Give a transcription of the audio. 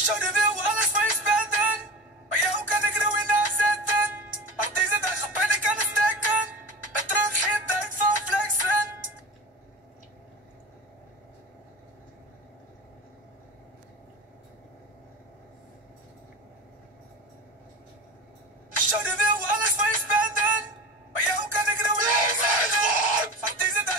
show been